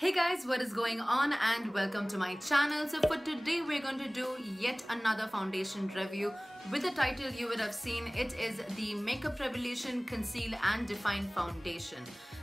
Hey guys, what is going on and welcome to my channel. So for today we're going to do yet another foundation review with the title you would have seen. It is the Makeup Revolution Conceal and Define Foundation.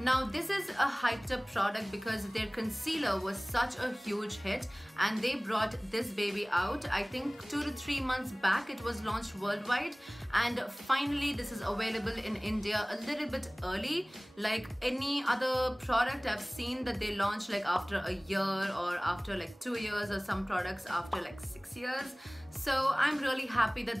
Now this is a hyped up product because their concealer was such a huge hit and they brought this baby out. I think two to three months back it was launched worldwide and finally this is available in India a little bit early. Like any other product I've seen that they launch like after a year or after like two years or some products after like six years. So I'm really happy that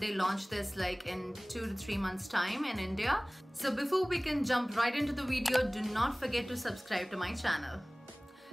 they launched this like in two to three months time in India. So before we can jump right into the video, do not forget to subscribe to my channel.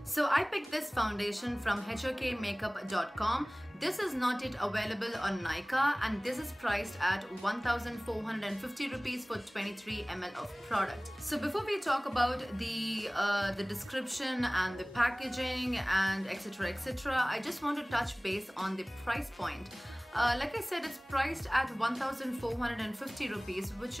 So I picked this foundation from hokmakeup.com. This is not yet available on Nykaa and this is priced at 1450 rupees for 23 ml of product. So before we talk about the uh, the description and the packaging and etc etc I just want to touch base on the price point. Uh, like I said, it's priced at 1450 rupees, which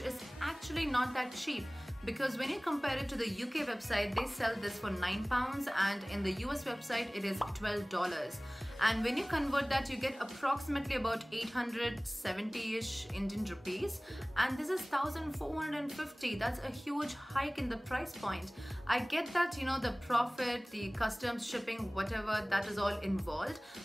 is actually not that cheap because when you compare it to the UK website, they sell this for 9 pounds and in the US website, it is $12 and when you convert that you get approximately about 870-ish Indian rupees. And this is 1450 that's a huge hike in the price point. I get that you know the profit the customs shipping whatever that is all involved.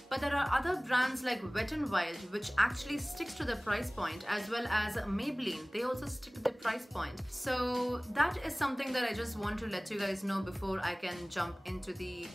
But there are other brands like Wet n Wild which actually sticks to the price point as well as Maybelline. They also stick to the price point. So that is something that I just want to let you guys know before I can jump into the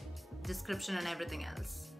description and everything else.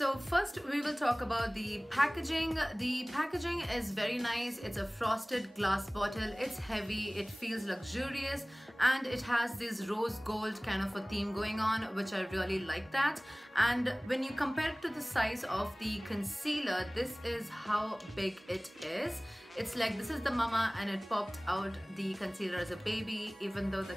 So first we will talk about the packaging. The packaging is very nice. It's a frosted glass bottle. It's heavy. It feels luxurious and it has this rose gold kind of a theme going on which I really like that. And when you compare it to the size of the concealer, this is how big it is. It's like this is the mama and it popped out the concealer as a baby even though the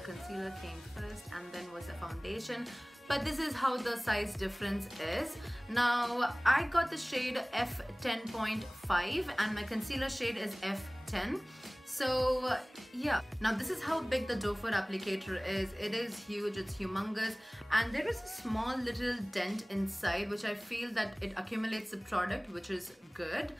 concealer came first and then was the foundation but this is how the size difference is. Now I got the shade F10.5 and my concealer shade is F10 so yeah. Now this is how big the doe foot applicator is. It is huge it's humongous and there is a small little dent inside which I feel that it accumulates the product which is good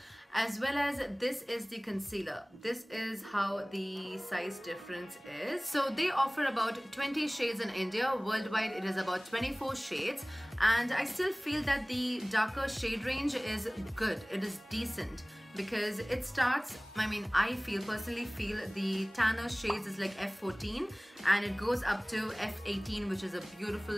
as well as this is the concealer. This is how the size difference is. So they offer about 20 shades in India. Worldwide it is about 24 shades. And I still feel that the darker shade range is good. It is decent because it starts I mean I feel personally feel the tanner shades is like F14 and it goes up to F18 which is a beautiful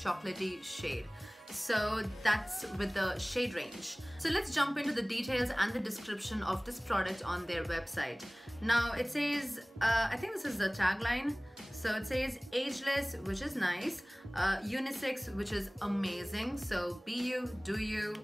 chocolatey shade so that's with the shade range. So let's jump into the details and the description of this product on their website. Now it says uh, I think this is the tagline. So it says ageless which is nice. Uh, unisex which is amazing. So be you do you.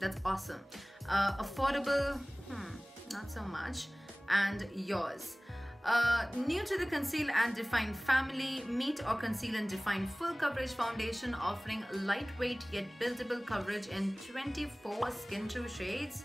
That's awesome. Uh, affordable hmm, not so much. And yours uh, new to the Conceal and Define family, meet or conceal and define full coverage foundation offering lightweight yet buildable coverage in 24 skin tone shades.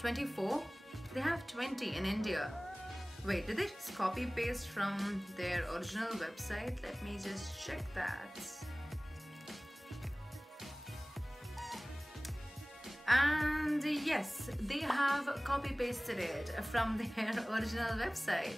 24? They have 20 in India. Wait, did they just copy paste from their original website? Let me just check that. And yes they have copy pasted it from their original website.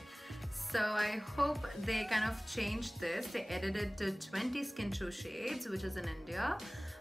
So I hope they kind of changed this. They edited to 20 skin tone shades which is in India.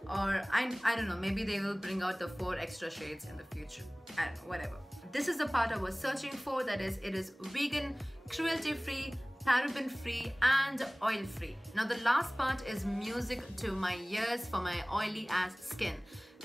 Or I, I don't know maybe they will bring out the four extra shades in the future. I whatever. This is the part I was searching for that is it is vegan cruelty free paraben free and oil free now the last part is music to my ears for my oily ass skin.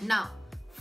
Now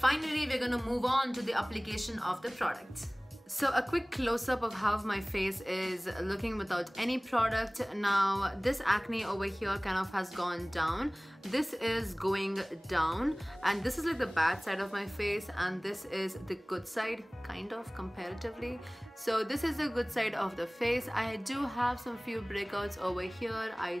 Finally, we're gonna move on to the application of the product. So a quick close-up of how my face is looking without any product. Now this acne over here kind of has gone down. This is going down and this is like the bad side of my face and this is the good side kind of comparatively. So this is the good side of the face. I do have some few breakouts over here. I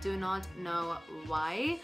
do not know why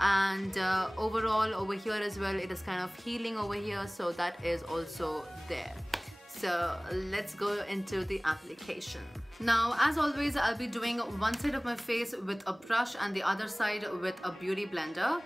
and uh, overall over here as well it is kind of healing over here so that is also there. So let's go into the application. Now as always I'll be doing one side of my face with a brush and the other side with a beauty blender.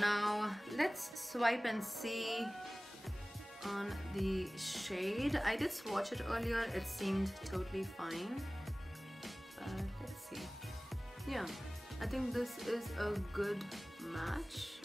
Now let's swipe and see on the shade. I did swatch it earlier. It seemed totally fine. But let's see. Yeah I think this is a good match.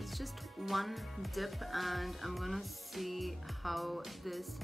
It's just one dip and I'm gonna see how this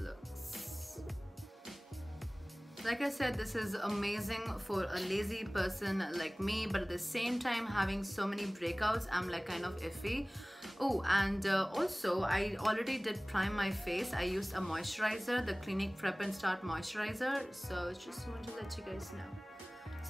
looks. Like I said this is amazing for a lazy person like me but at the same time having so many breakouts I'm like kind of iffy. Oh and uh, also I already did prime my face. I used a moisturizer the Clinique Prep and Start moisturizer. So just want to let you guys know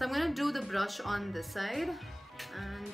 so I'm gonna do the brush on this side and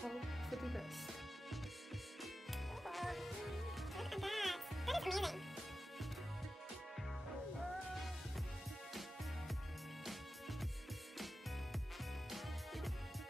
hope for the best.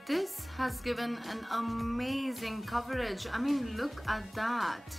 This has given an amazing coverage. I mean look at that.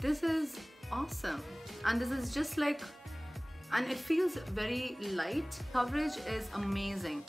This is awesome. And this is just like and it feels very light. Coverage is amazing.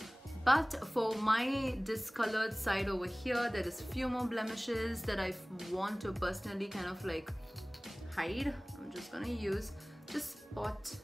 But for my discolored side over here there is a few more blemishes that I want to personally kind of like hide. I'm just gonna use just spot.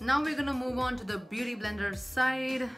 Now we're gonna move on to the Beauty Blender side.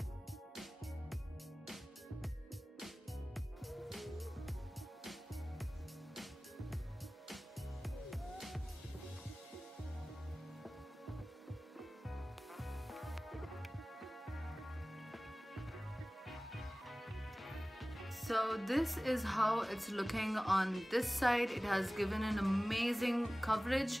Is how it's looking on this side. It has given an amazing coverage.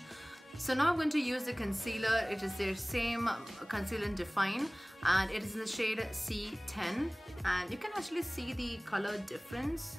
So now I'm going to use the concealer. It is their same conceal and define and it is in the shade C10 and you can actually see the color difference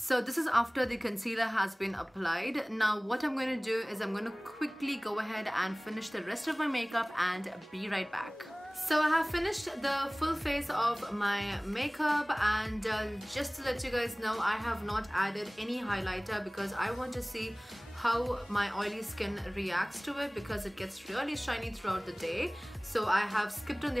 So this is after the concealer has been applied. Now what I'm going to do is I'm going to quickly go ahead and finish the rest of my makeup and be right back. So I have finished the full face of my makeup and uh, just to let you guys know I have not added any highlighter because I want to see how my oily skin reacts to it because it gets really shiny throughout the day. So I have skipped on the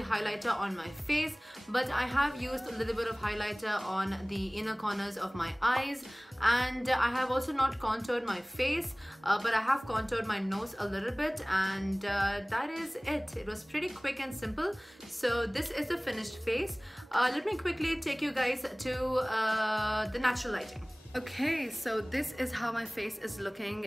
highlighter on my face but I have used a little bit of highlighter on the inner corners of my eyes. And I have also not contoured my face uh, but I have contoured my nose a little bit and uh, that is it. It was pretty quick and simple. So this is the finished face. Uh, let me quickly take you guys to uh, the natural lighting Okay, so this is how my face is looking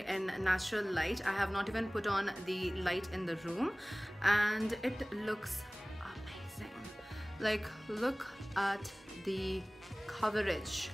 in natural light. I have not even put on the light in the room and it looks amazing. Like, look at the coverage.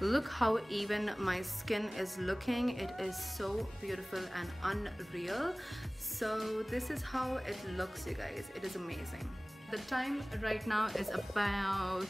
Look how even my skin is looking. It is so beautiful and unreal. So this is how it looks, you guys. It is amazing. The time right now is about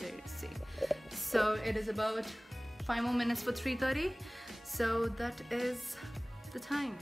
let see so it is about five more minutes for 3.30 so that is the time.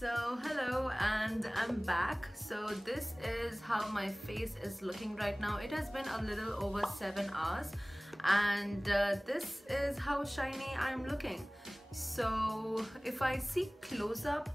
So hello and I'm back. So this is how my face is looking right now. It has been a little over seven hours and uh, this is how shiny I'm looking so if I see close up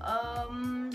um,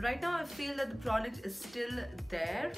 right now I feel that the product is still there.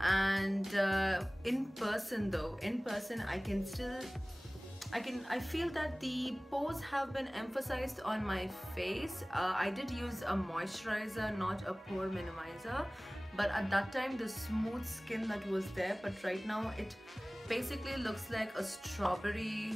And uh, in person though in person I can still I can I feel that the pores have been emphasized on my face. Uh, I did use a moisturizer not a pore minimizer. But at that time the smooth skin that was there but right now it basically looks like a strawberry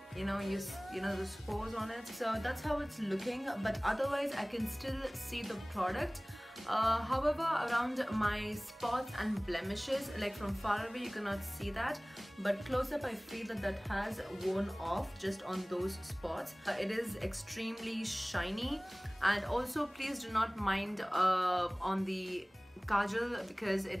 you know you you know the spores on it. So that's how it's looking but otherwise I can still see the product. Uh, however around my spots and blemishes like from far away you cannot see that but close up I feel that that has worn off just on those spots. Uh, it is extremely shiny and also please do not mind uh, on the kajal because it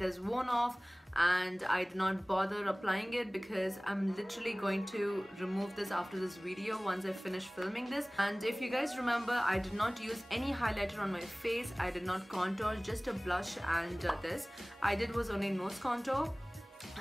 has worn off and I did not bother applying it because I'm literally going to remove this after this video once I finish filming this. And if you guys remember I did not use any highlighter on my face. I did not contour just a blush and uh, this. I did was only nose contour.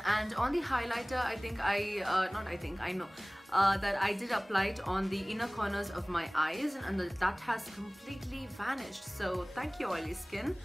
And on the highlighter I think I uh, not I think I know uh, that I did apply it on the inner corners of my eyes and that has completely vanished. So thank you oily skin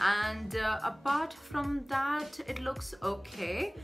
and uh, apart from that it looks okay.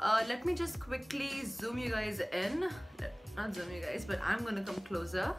Uh, let me just quickly zoom you guys in. Not zoom you guys but I'm gonna come closer.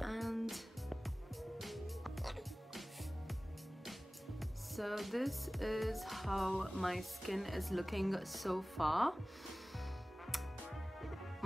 And so this is how my skin is looking so far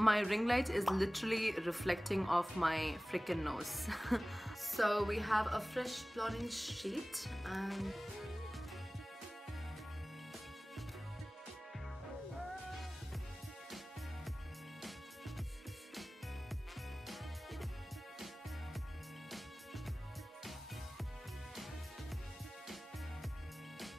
my ring light is literally reflecting off my freaking nose. So we have a fresh blotting sheet and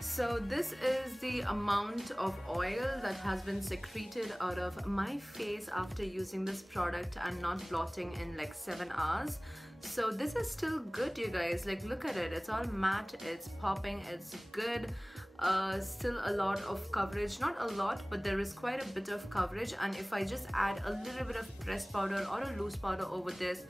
So this is the amount of oil that has been secreted out of my face after using this product and not blotting in like 7 hours. So this is still good you guys, like look at it, it's all matte, it's popping, it's good. Uh, still a lot of coverage, not a lot but there is quite a bit of coverage and if I just add a little bit of pressed powder or a loose powder over this,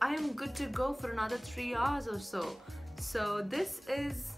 I am good to go for another 3 hours or so. So this is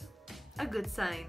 a good sign.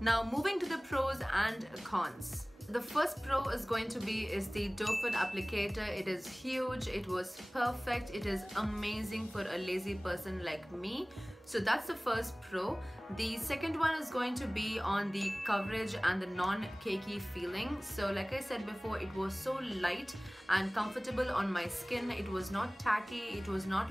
Now moving to the pros and cons. The first pro is going to be is the doe applicator. It is huge, it was perfect, it is amazing for a lazy person like me. So that's the first pro. The second one is going to be on the coverage and the non-cakey feeling. So like I said before, it was so light and comfortable on my skin. It was not tacky. It was not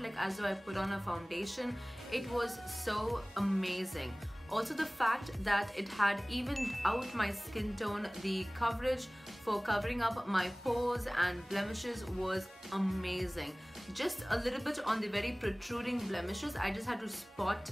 like as though I put on a foundation. It was so amazing. Also the fact that it had evened out my skin tone, the coverage for covering up my pores and blemishes was amazing. Just a little bit on the very protruding blemishes, I just had to spot,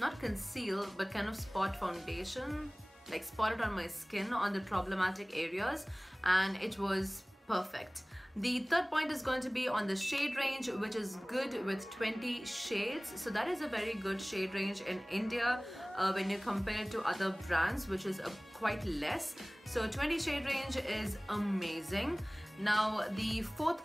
not conceal, but kind of spot foundation, like spot it on my skin on the problematic areas and it was perfect. The third point is going to be on the shade range which is good with 20 shades. So that is a very good shade range in India uh, when you compare it to other brands which is uh, quite less. So 20 shade range is amazing. Now the fourth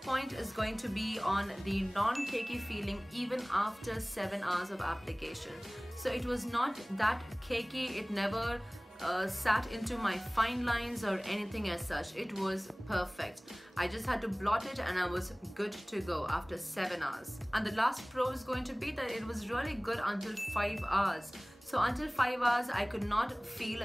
point is going to be on the non-cakey feeling even after 7 hours of application. So it was not that cakey, it never uh, sat into my fine lines or anything as such. It was perfect. I just had to blot it and I was good to go after 7 hours. And the last pro is going to be that it was really good until 5 hours. So until 5 hours I could not feel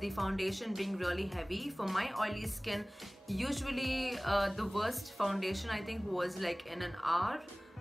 the foundation being really heavy. For my oily skin, usually uh, the worst foundation I think was like in an hour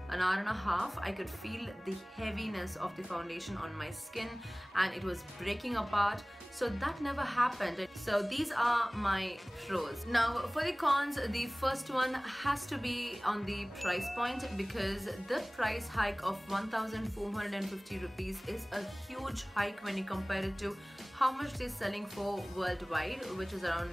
an hour and a half I could feel the heaviness of the foundation on my skin and it was breaking apart so that never happened. So these are my pros. Now for the cons the first one has to be on the price point because the price hike of 1450 rupees is a huge hike when you compare it to how much they're selling for worldwide which is around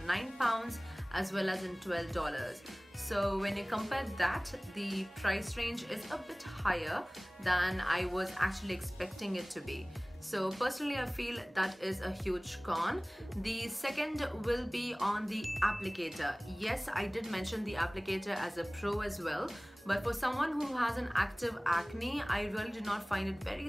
9 pounds as well as in $12 so when you compare that the price range is a bit higher than I was actually expecting it to be so personally I feel that is a huge con. The second will be on the applicator. Yes, I did mention the applicator as a pro as well. But for someone who has an active acne, I really did not find it very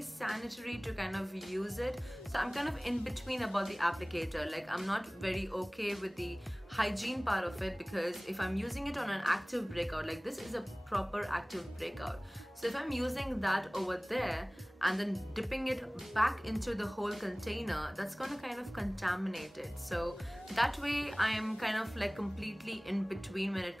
sanitary to kind of use it. So I'm kind of in between about the applicator. Like I'm not very okay with the hygiene part of it because if I'm using it on an active breakout like this is a proper active breakout. So if I'm using that over there and then dipping it back into the whole container that's gonna kind of contaminate it. So that way I am kind of like completely in between when it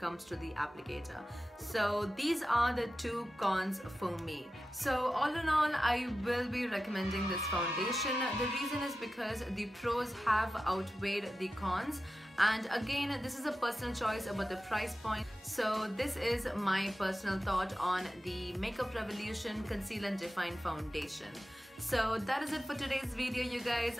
comes to the applicator. So these are the two cons for me. So all in all I will be recommending this foundation the reason is because the pros have outweighed the cons. And again this is a personal choice about the price point. So this is my personal thought on the makeup revolution conceal and define foundation. So that is it for today's video you guys.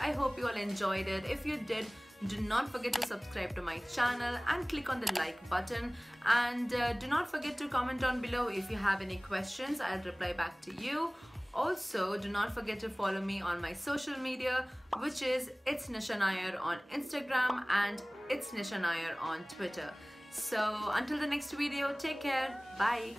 I hope you all enjoyed it. If you did do not forget to subscribe to my channel and click on the like button. And uh, do not forget to comment down below if you have any questions. I'll reply back to you also, do not forget to follow me on my social media, which is It's Nisha Nair on Instagram and It's Nisha Nair on Twitter. So until the next video, take care. Bye.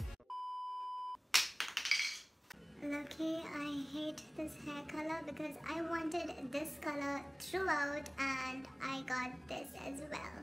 Lucky, I hate this hair color because I wanted this color throughout and I got this as well.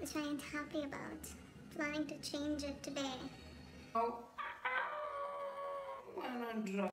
Which I ain't happy about. Planning to change it today. Oh. Why not drop?